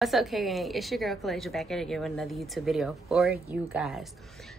What's up, gang? It's your girl Kalaysia back at again with another YouTube video for you guys.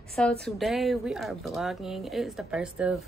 So today we are vlogging. It is the first of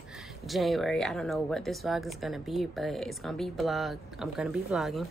January. I don't know what this vlog is gonna be, but it's gonna be vlog. I'm gonna be vlogging.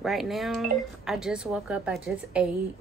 Right now, I just woke up. I just ate,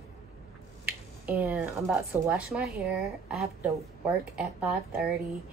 and I'm about to wash my hair. I have to work at 5:30,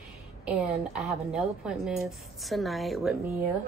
and I have a nail appointment tonight with Mia.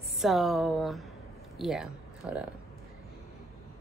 So, yeah. Hold up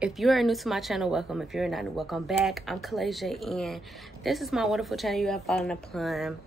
if you are new to my channel welcome. If you're not new welcome back. I'm Kalaysia and this is my wonderful channel you have fallen upon.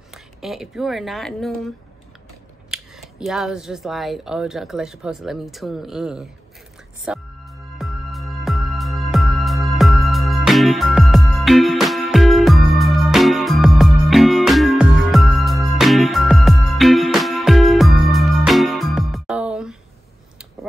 And if you are not new y'all was just like oh john Kalaysia posted let me tune in. So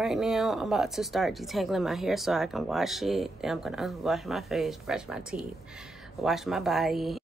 right now i'm about to start detangling my hair so i can wash it then i'm gonna wash my face brush my teeth wash my body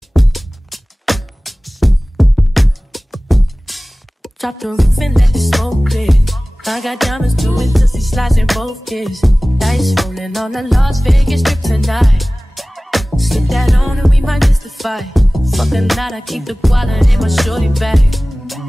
Drop the roof and let the smoke clear. I got diamonds doing dusty slides in both gears. Dice rolling on the Las Vegas strip tonight. Slip that on and we might miss the fight. Fucking night, I keep the wallet in my shorty bag.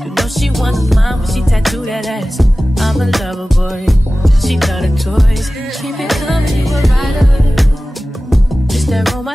You know she want mine when she tattoo that ass. I'm a lover boy,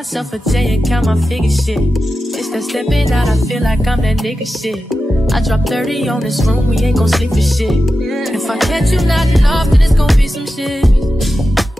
myself a J and count my figure shit. It's that stepping out, I feel like I'm that nigga shit. I drop 30 on this room, we ain't gon' sleep for shit. If I catch you knocking off, then it's gon' be some shit.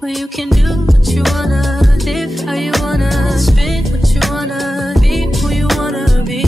Well, you can do what you wanna, live how you wanna, spin what you wanna, be who you wanna be.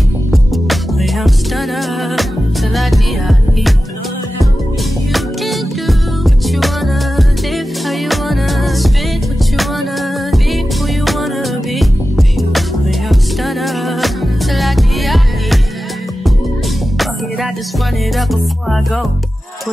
Well, I'm stunner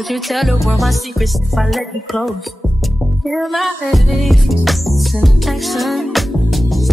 Would you tell the world my secrets if I let you close? Feel my face in action.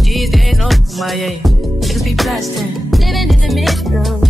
These days, no, my yeah. Niggas be blasting. Living in the middle.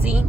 See.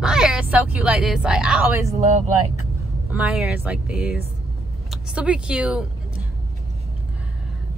My hair is so cute like this. Like I always love like my hair is like this. Super cute.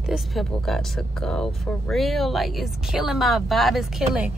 This pimple got to go for real. Like it's killing my vibe. It's killing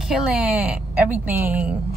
killing everything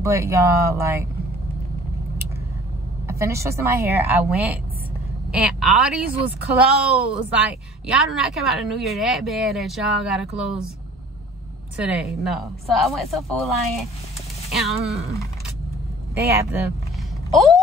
but y'all like i finished twisting my hair i went and all these was closed like y'all do not care about the new year that bad that y'all gotta close today. No. So i went to Food Lion um, they have the oh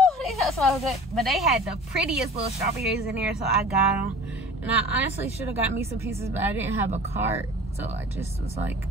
smell so good but they had the prettiest little strawberries in there so i got them and i honestly should have got me some pieces but i didn't have a cart. So i just was like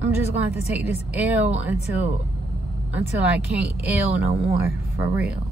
I'm just gonna have to take this L until until I can't L no more for real.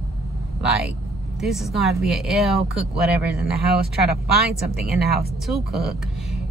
Like this is gonna have to be an L, cook whatever's in the house, try to find something in the house to cook,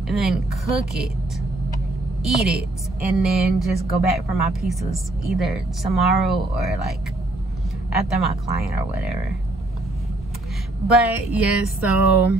and then cook it, eat it, and then just go back for my pieces either tomorrow or like after my client or whatever. But yes, yeah, so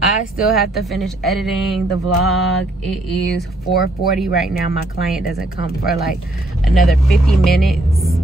I still have to finish editing the vlog. It is 4.40 right now. My client doesn't come for like another 50 minutes.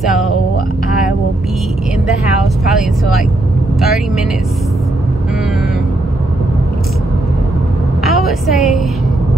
So I will be in the house probably until like 30 minutes. Mm, I would say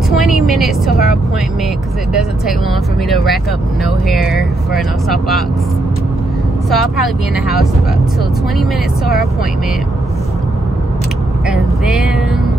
20 minutes to her appointment because it doesn't take long for me to rack up no hair for no softbox. So I'll probably be in the house about till 20 minutes to her appointment And then,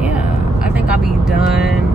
yeah, I think I'll be done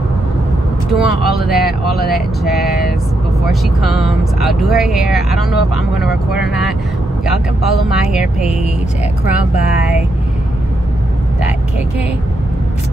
doing all of that, all of that jazz before she comes. I'll do her hair. I don't know if I'm gonna record or not. Y'all can follow my hair page at krownedby.kaykay.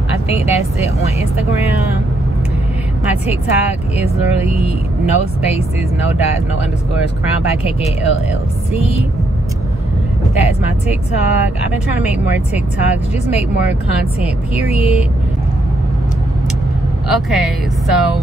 I think that's it on Instagram. My TikTok is literally no spaces, no dots, no underscores, crown by KK LLC. That is my TikTok. I've been trying to make more TikToks, just make more content, period okay so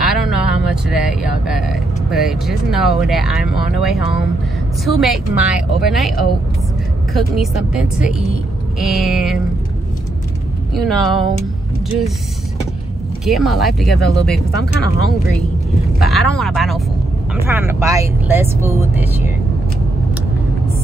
i don't know how much of that y'all got but just know that i'm on the way home to make my overnight oats cook me something to eat and you know just get my life together a little bit because i'm kind of hungry but i don't want to buy no food i'm trying to buy less food this year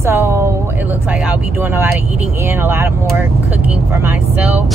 so it looks like i'll be doing a lot of eating in, a lot of more cooking for myself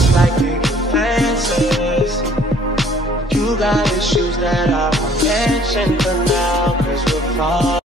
you got issues that I won't mention for now, cause we're far.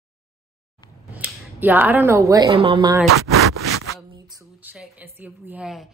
Yeah, I don't know what in my mind of me to check and see if we had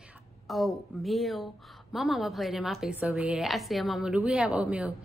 oatmeal. My mama played in my face so bad. I said, Mama, do we have oatmeal?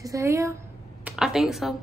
She said, Yeah, I think so.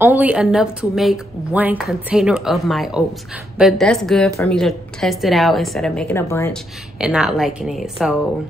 Only enough to make one container of my oats. But that's good for me to test it out instead of making a bunch and not liking it. So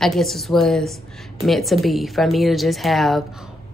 I guess this was meant to be for me to just have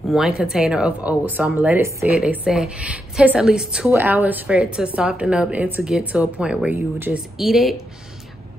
one container of oats. So I'm gonna let it sit. They say it takes at least two hours for it to soften up and to get to a point where you just eat it.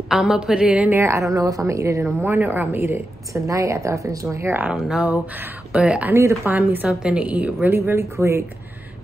I'm gonna put it in there. I don't know if I'm gonna eat it in the morning or I'm gonna eat it tonight after I finish doing hair. I don't know. But I need to find me something to eat really, really quick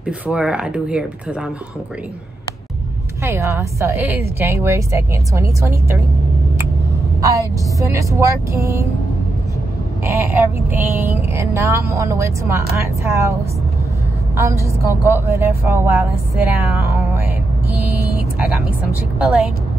before I do hair because I'm hungry. Hey y'all, so it is January 2nd, 2023. I just finished working and everything and now i'm on the way to my aunt's house i'm just gonna go over there for a while and sit down and eat i got me some chick-fil-a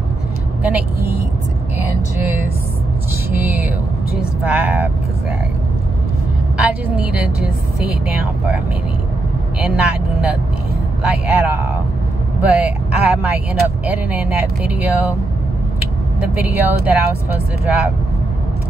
gonna eat and just chill just vibe because i i just need to just sit down for a minute and not do nothing like at all but i might end up editing that video the video that i was supposed to drop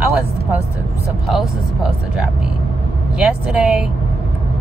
I wasn't supposed to supposed to supposed to drop it yesterday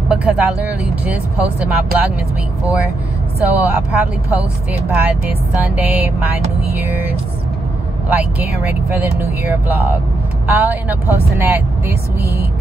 because I literally just posted my Vlogmas week four. So I'll probably post it by this Sunday, my New Year's, like getting ready for the New Year vlog. I'll end up posting that this week,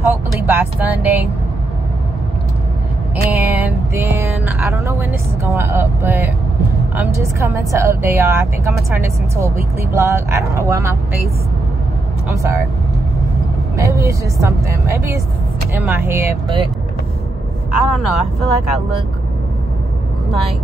hopefully by Sunday. And then I don't know when this is going up, but I'm just coming to update y'all. I think I'm gonna turn this into a weekly vlog. I don't know why my face I'm sorry. Maybe it's just something. Maybe it's in my head, but I don't know. I feel like I look like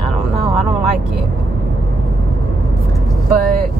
I don't know. I don't like it. But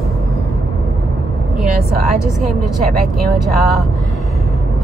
yeah, so I just came to check back in with y'all.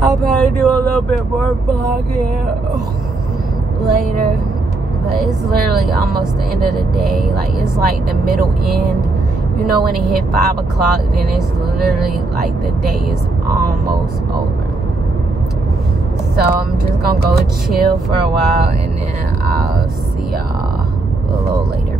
I'll probably do a little bit more vlogging later. But it's literally almost the end of the day. Like it's like the middle end you know when it hit five o'clock then it's literally like the day is almost over so i'm just gonna go chill for a while and then i'll see y'all a little later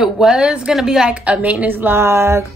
It was gonna be like a maintenance vlog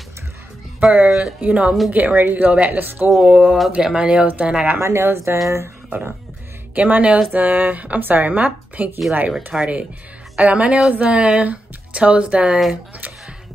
for, you know, me getting ready to go back to school, get my nails done. I got my nails done. Hold on. Get my nails done. I'm sorry, my pinky like retarded. I got my nails done, toes done,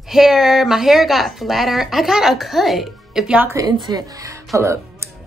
hair. My hair got flatter. I got a cut. If y'all couldn't tell, hold up.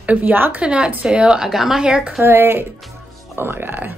If y'all could not tell, I got my hair cut. Oh my God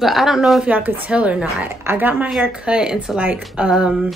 but I don't know if y'all could tell or not. I got my hair cut into like um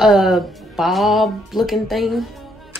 a bob looking thing.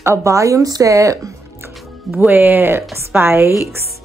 A volume set with spikes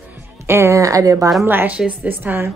and I did bottom lashes this time.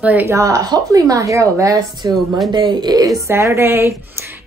But y'all, hopefully my hair will last till Monday. It is Saturday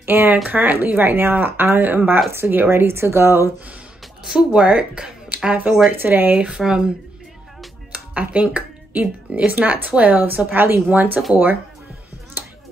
And currently right now, I am about to get ready to go to work. I have to work today from, I think it's not 12, so probably 1 to 4.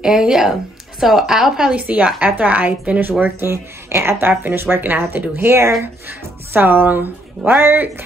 And yeah, so I'll probably see y'all after I finish working. And after I finish working, I have to do hair. So work,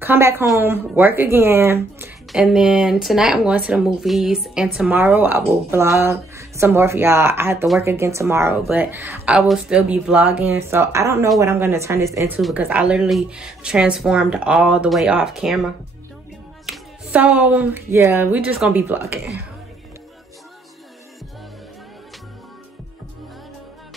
come back home, work again. And then tonight I'm going to the movies. And tomorrow I will vlog some more for y'all. I have to work again tomorrow, but I will still be vlogging. So I don't know what I'm going to turn this into because I literally transformed all the way off camera. So yeah, we're just to be vlogging.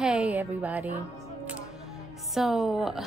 Hey everybody. So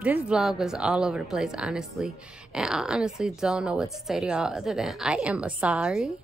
this vlog was all over the place honestly. And i honestly don't know what to say to y'all other than i am a sorry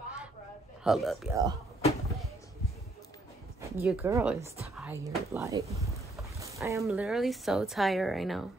hold up y'all. Your girl is tired like i am literally so tired right now.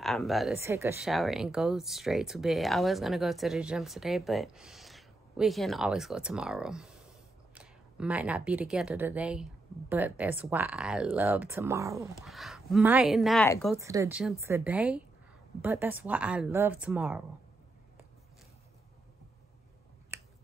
I'm about to take a shower and go straight to bed. I was gonna go to the gym today but we can always go tomorrow. Might not be together today but that's why I love tomorrow. Might not go to the gym today, but that's why I love tomorrow.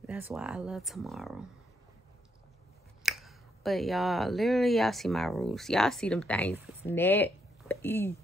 That's why I love tomorrow. But y'all, literally, y'all see my roots. Y'all see them things. It's nappy.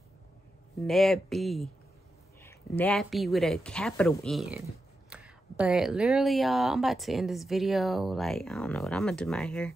Nappy. Nappy with a capital N. But literally, y'all, I'm about to end this video. Like, I don't know what I'm going to do my hair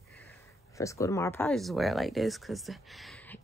for school tomorrow. I'll probably just wear it like this because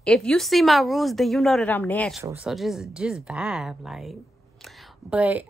if you see my rules, then you know that I'm natural. So just just vibe like. But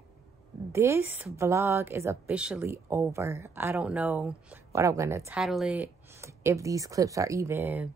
this vlog is officially over. I don't know what I'm gonna title it. If these clips are even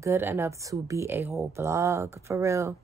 good enough to be a whole vlog for real.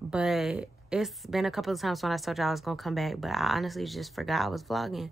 But it's been a couple of times when I told you I was gonna come back, but I honestly just forgot I was vlogging.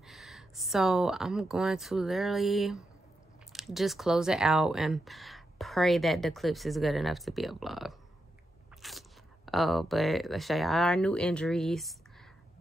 So I'm going to literally just close it out and pray that the clips is good enough to be a vlog. Oh, but let's show y'all our new injuries.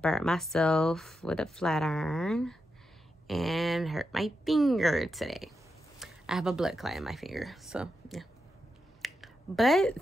Burnt myself with a flat iron and hurt my finger today. I have a blood clot in my finger, so yeah. But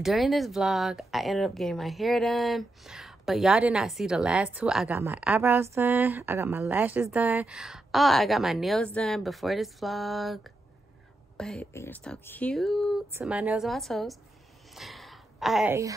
during this vlog, I ended up getting my hair done. But y'all did not see the last two. I got my eyebrows done. I got my lashes done. Oh, I got my nails done before this vlog. But they're so cute. So my nails and my toes. I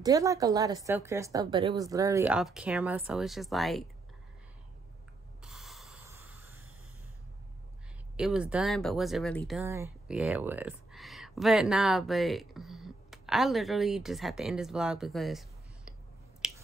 did like a lot of self-care stuff, but it was literally off camera. So it's just like, it was done, but was it really done? Yeah, it was. But nah, but I literally just have to end this vlog because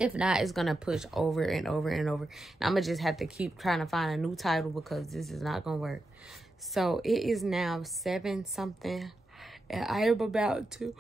if not, it's gonna push over and over and over. And I'm gonna just have to keep trying to find a new title because this is not gonna work. So it is now seven something, and I am about to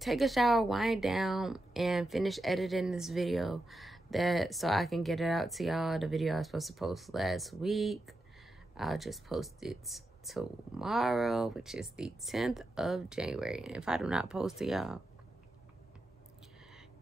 take a shower, wind down, and finish editing this video. That so I can get it out to y'all. The video I was supposed to post last week. I'll just post it tomorrow, which is the 10th of January. And if I do not post to y'all,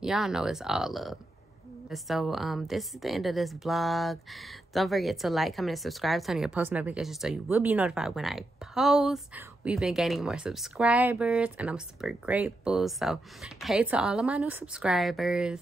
y'all know it's all up. So um, this is the end of this vlog. Don't forget to like, comment, and subscribe. Turn on your post notifications so you will be notified when I post. We've been gaining more subscribers and I'm super grateful. So hey to all of my new subscribers.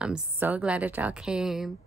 I'm so glad that y'all came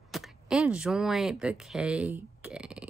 and joined the K gang.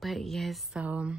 But yes, so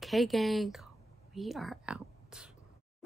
K gang, we are out.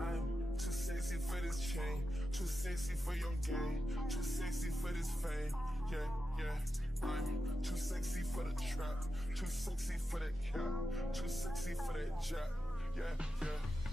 I'm too sexy for this chain. sexy for your game, too sexy for this fame. Yeah, yeah. I'm too sexy for the trap, too sexy for that cap, too sexy for that jack. Yeah, yeah.